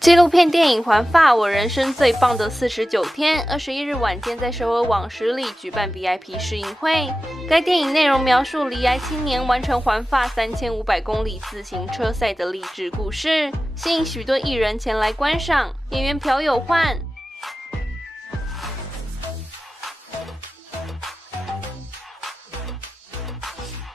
纪录片电影《环发我人生最棒的四十九天》二十一日晚间在首尔网十里举办 VIP 试映会。该电影内容描述离癌青年完成环发三千五百公里自行车赛的励志故事，吸引许多艺人前来观赏。演员朴有焕。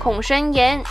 孔生言。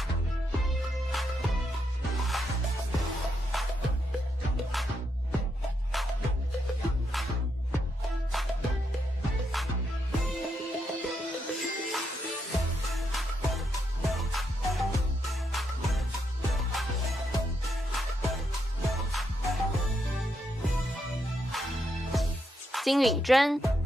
金允珍。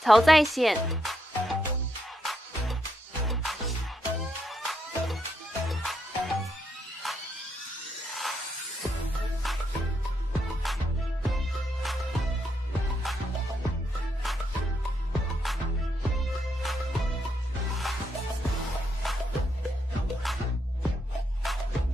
曹在显。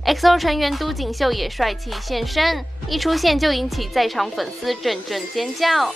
XO 成员都锦秀也帅气现身，一出现就引起在场粉丝阵阵尖叫。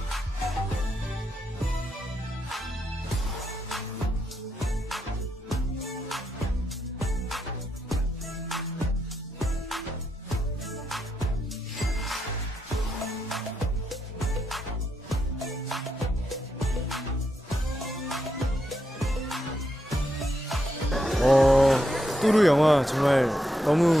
어, 뚜루 영화 정말 너무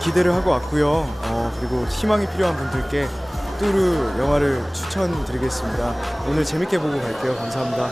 기대를 하고 왔고요. 어, 그리고 희망이 필요한 분들께 뚜루 영화를 추천드리겠습니다. 오늘 재밌게 보고 갈게요. 감사합니다.